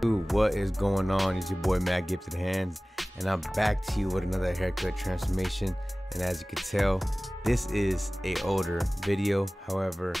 Dude, what is going on? It's your boy Matt Gifted Hands, and I'm back to you with another haircut transformation. And as you can tell, this is a older video. However,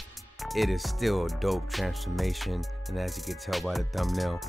it is still a dope transformation. And as you can tell by the thumbnail,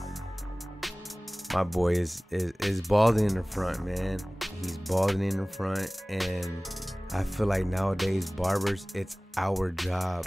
my boy is is, is balding in the front, man. He's balding in the front, and I feel like nowadays barbers, it's our job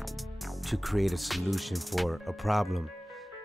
to create a solution for a problem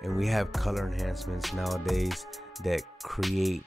and we have color enhancements nowadays that create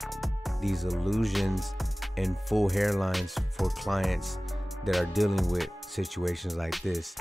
these illusions and full hairlines for clients that are dealing with situations like this.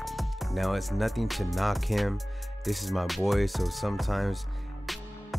Now, it's nothing to knock him. This is my boy, so sometimes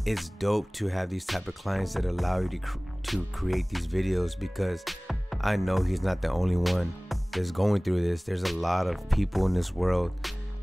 it's dope to have these type of clients that allow you to cr- to create these videos because I know he's not the only one that's going through this. There's a lot of people in this world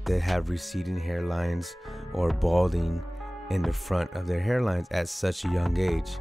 that have receding hairlines or balding in the front of their hairlines at such a young age.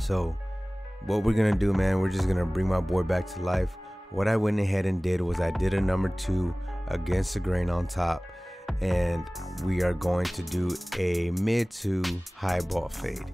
So, what we're gonna do, man, we're just gonna bring my boy back to life. What I went ahead and did was I did a number two against the grain on top, and we are going to do a mid to high ball fade.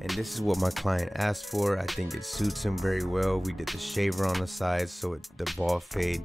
And this is what my client asked for. I think it suits him very well. We did the shaver on the side, so it, the ball fade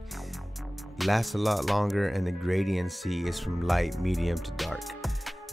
lasts a lot longer, and the gradiency is from light, medium to dark.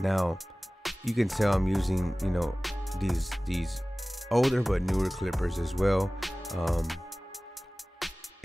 Now, you can tell I'm using, you know, these these older but newer clippers as well. Um,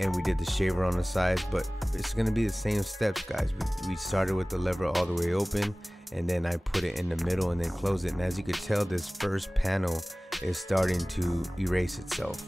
and we did the shaver on the sides, but it's gonna be the same steps, guys. We, we started with the lever all the way open, and then I put it in the middle and then close it. And as you can tell, this first panel is starting to erase itself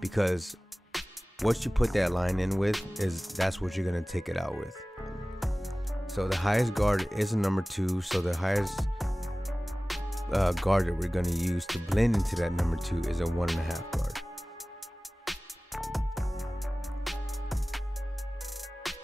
because what you put that line in with is that's what you're gonna take it out with. So the highest guard is a number two. So the highest uh, guard that we're going to use to blend into that number two is a one and a half guard.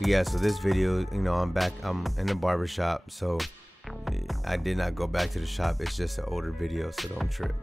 But yeah, so this video, you know, I'm back, I'm in the barber shop, so I did not go back to the shop. It's just an older video, so don't trip.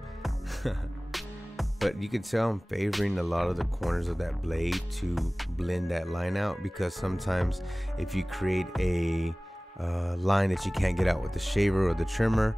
but you can tell I'm favoring a lot of the corners of that blade to blend that line out because sometimes if you create a uh, line that you can't get out with the shaver or the trimmer,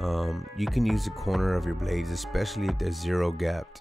um, you can use the corner of your blades, especially if they're zero gapped,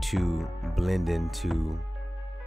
to blend into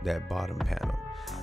that bottom panel.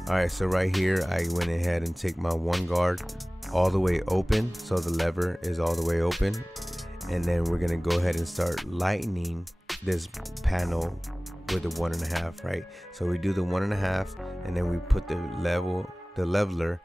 All right, so right here, I went ahead and take my one guard all the way open. So the lever is all the way open. And then we're gonna go ahead and start lightening this panel with the one and a half, right? So we do the one and a half and then we put the level, the leveler,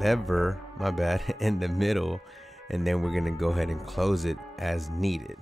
lever, my bad, in the middle and then we're gonna go ahead and close it as needed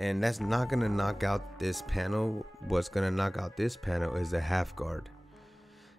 and that's not gonna knock out this panel. What's gonna knock out this panel is the half guard.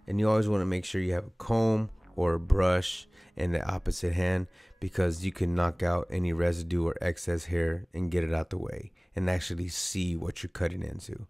And you always want to make sure you have a comb or a brush in the opposite hand because you can knock out any residue or excess hair and get it out the way and actually see what you're cutting into.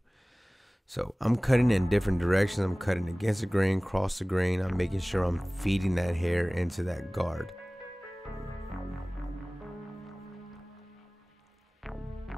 So I'm cutting in different directions. I'm cutting against the grain cross the grain. I'm making sure I'm feeding that hair into that guard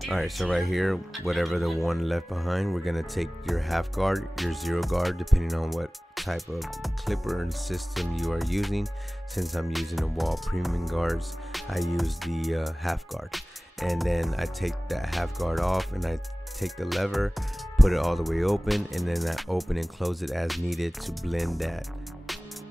all right so right here whatever the one left behind we're gonna take your half guard your zero guard depending on what type of clipper and system you are using. Since i'm using the Wahl premium guards i use the uh, half guard. And then i take that half guard off and i take the lever put it all the way open and then i open and close it as needed to blend that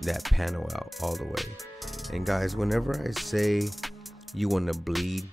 that panel out all the way. And guys whenever i say you want to bleed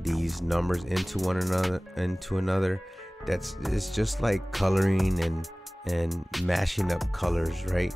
these numbers into one another into another that's it's just like coloring and and mashing up colors right?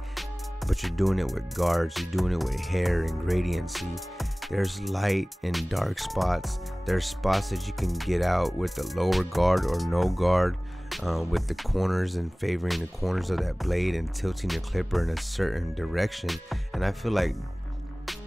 But you're doing it with guards you're doing it with hair and gradiency there's light and dark spots. There's spots that you can get out with the lower guard or no guard uh, with the corners and favoring the corners of that blade and tilting your clipper in a certain direction. And i feel like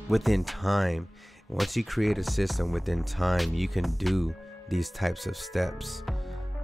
within time once you create a system within time, you can do these types of steps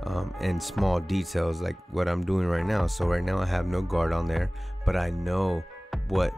um, and small details like what I'm doing right now. So right now I have no guard on there, but I know what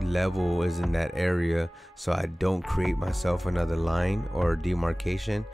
level is in that area so I don't create myself another line or demarcation,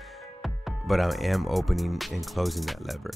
but I am opening and closing that lever.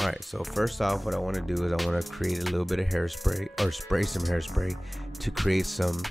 All right, so first off, what I want to do is I want to create a little bit of hairspray or spray some hairspray to create some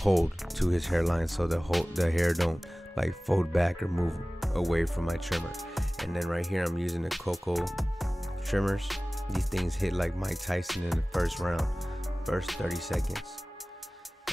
hold to his hairline so the whole the hair don't like fold back or move away from my trimmer. And then right here, I'm using the Cocco trimmers. These things hit like Mike Tyson in the first round, first 30 seconds.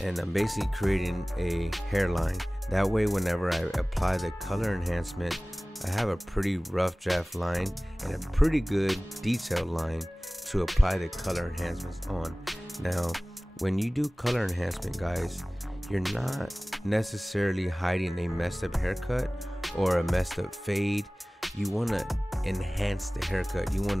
And I'm basically creating a hairline. That way, whenever I apply the color enhancement, I have a pretty rough draft line and a pretty good detailed line to apply the color enhancements on. Now, when you do color enhancement, guys, you're not necessarily hiding a messed up haircut or a messed up fade. You want to enhance the haircut. You want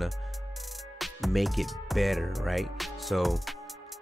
to make it better, right? So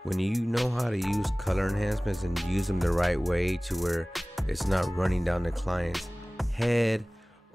when you know how to use color enhancements and use them the right way to where it's not running down the client's head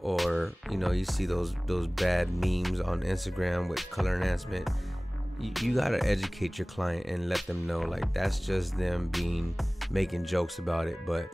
or you know you see those those bad memes on Instagram with color enhancement you, you got to educate your client and let them know like that's just them being making jokes about it but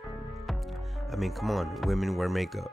I mean come on women wear makeup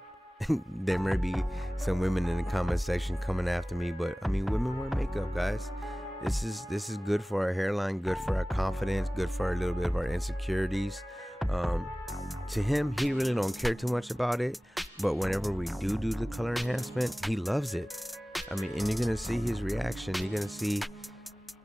there may be some women in the comment section coming after me, but I mean, women wear makeup, guys. This is this is good for our hairline, good for our confidence, good for a little bit of our insecurities. Um, to him, he really don't care too much about it, but whenever we do do the color enhancement, he loves it. I mean, and you're gonna see his reaction. You're gonna see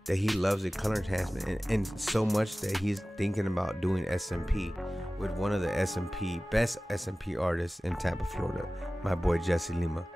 that he loves the color enhancement, and, and so much that he's thinking about doing SMP with one of the SMP best SMP artists in Tampa, Florida, my boy Jesse Lima,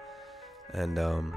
and um,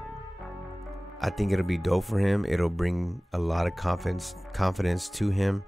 I think it'll be dope for him. It'll bring a lot of confidence confidence to him,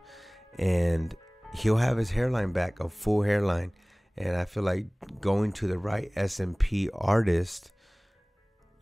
and he'll have his hairline back, a full hairline. And I feel like going to the right SMP artist,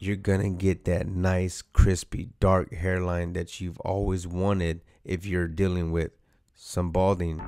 you're gonna get that nice, crispy, dark hairline that you've always wanted if you're dealing with some balding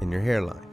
in your hairline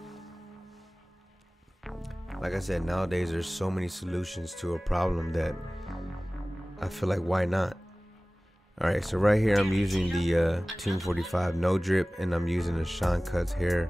like I said, nowadays there's so many solutions to a problem that I feel like why not? All right, so right here I'm using the uh, Tomb45 No Drip, and I'm using the Sean Cuts Hair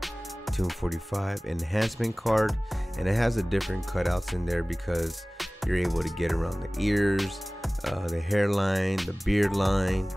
Tomb45 enhancement card, and it has a different cutouts in there because you're able to get around the ears, uh, the hairline, the beard line,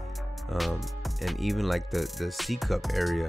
um, and even like the the C cup area.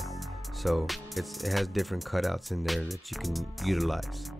So it's it has different cutouts in there that you can utilize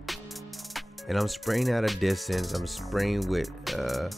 and I'm spraying at a distance. I'm spraying with uh,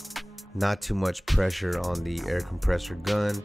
not too much pressure on the air compressor gun,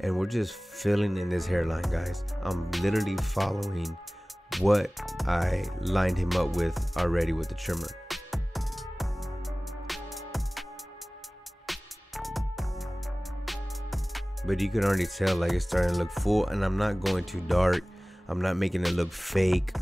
and we're just filling in this hairline, guys. I'm literally following what I lined him up with already with the trimmer. But you can already tell like it's starting to look full and I'm not going too dark. I'm not making it look fake.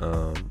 Um,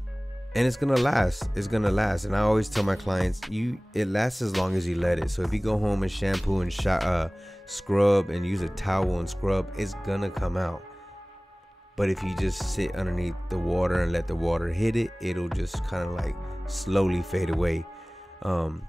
and it's gonna last. It's gonna last. And i always tell my clients you it lasts as long as you let it. So if you go home and shampoo and sh- uh, scrub and use a towel and scrub it's gonna come out. But if you just sit underneath the water and let the water hit it it'll just kind of like slowly fade away. Um,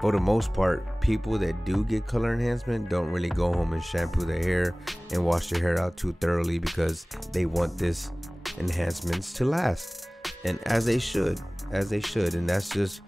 for the most part people that do get color enhancement don't really go home and shampoo their hair and wash their hair out too thoroughly because they want this enhancements to last and as they should, as they should. And that's just,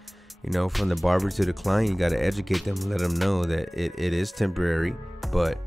you know, from the barber to the client, you got to educate them, let them know that it, it is temporary, but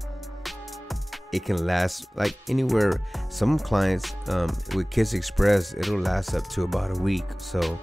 it can last like anywhere. Some clients um, with Kiss Express, it'll last up to about a week. So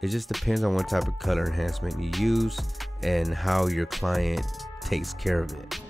it just depends on what type of color enhancement you use and how your client takes care of it.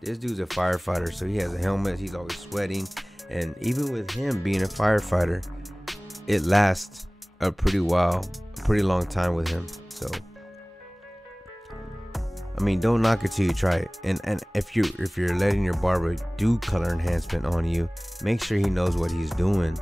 This dude's a firefighter, so he has a helmet. He's always sweating. And even with him being a firefighter, it lasts a pretty while, a pretty long time with him. So I mean, don't knock it till you try it. And and if you if you're letting your barber do color enhancement on you, make sure he knows what he's doing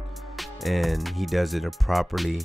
and he does it properly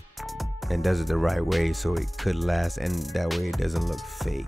and does it the right way so it could last and that way it doesn't look fake.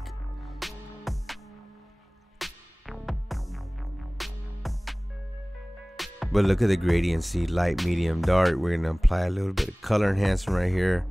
But look at the gradient, see light, medium, dark. We're gonna apply a little bit of color enhancement right here.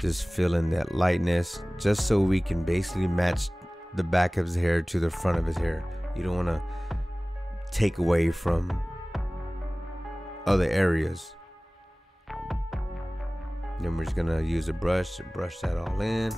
Just filling that lightness, just so we can basically match the back of his hair to the front of his hair. You don't wanna take away from other areas. Then we're just gonna use a brush to brush that all in.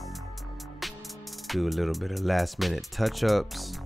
do a little bit of last minute touch ups,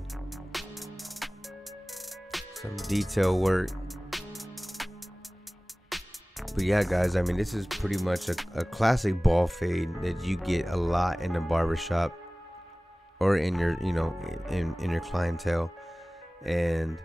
some detail work. But yeah, guys, I mean, this is pretty much a, a classic ball fade that you get a lot in the barbershop or in your, you know, in, in your clientele. And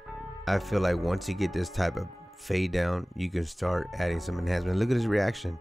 I feel like once you get this type of fade down, you can start adding some enhancement. Look at his reaction.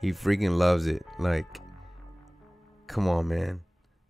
He freaking loves it. Like, come on, man.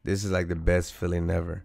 This is like the best feeling ever.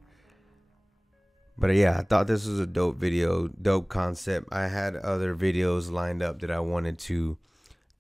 But yeah, I thought this was a dope video, dope concept. I had other videos lined up that I wanted to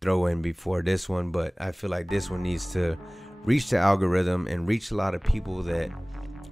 throw in before this one, but I feel like this one needs to reach the algorithm and reach a lot of people that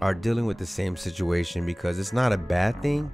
are dealing with the same situation because it's not a bad thing.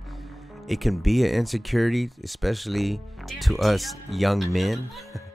It can be an insecurity, especially to us young men,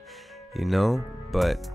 you know, but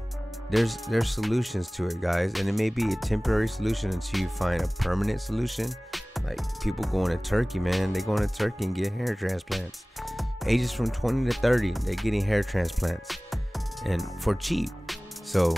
there's there's solutions to it, guys, and it may be a temporary solution until you find a permanent solution. Like people going to Turkey, man, they going to Turkey and get hair transplants. Ages from 20 to 30, they're getting hair transplants, and for cheap. So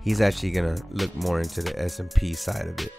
he's actually gonna look more into the SMP side of it.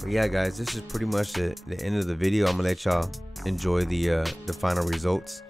But yeah, guys, this is pretty much the, the end of the video. I'm gonna let y'all enjoy the uh, the final results.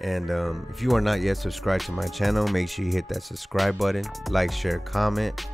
And um, if you are not yet subscribed to my channel, make sure you hit that subscribe button, like, share, comment.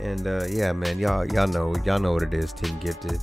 And uh, yeah, man, y'all y'all know y'all know what it is. Team Gifted.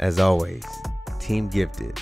As always, Team Gifted.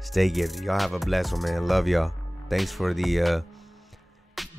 Stay gifted. Y'all have a blessed one, man. Love y'all. Thanks for the uh,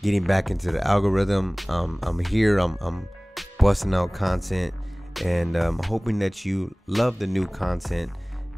getting back into the algorithm. Um, I'm here. I'm, I'm busting out content, and I'm um, hoping that you love the new content.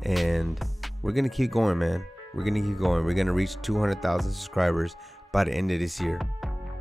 And we're gonna keep going, man. We're gonna keep going. We're gonna reach 200,000 subscribers by the end of this year.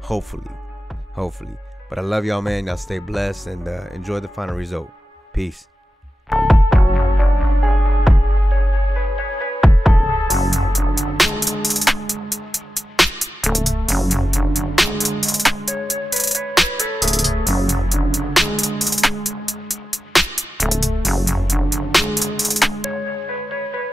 Hopefully, hopefully. But I love y'all, man. Y'all stay blessed and uh, enjoy the final result. Peace.